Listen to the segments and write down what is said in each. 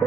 Let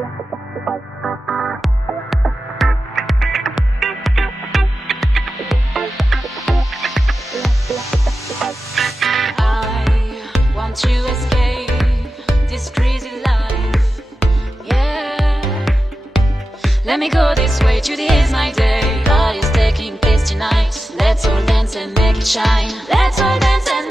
me go this way, Today is my day. God is taking place tonight. Let's all dance and make it shine.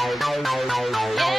Yeah.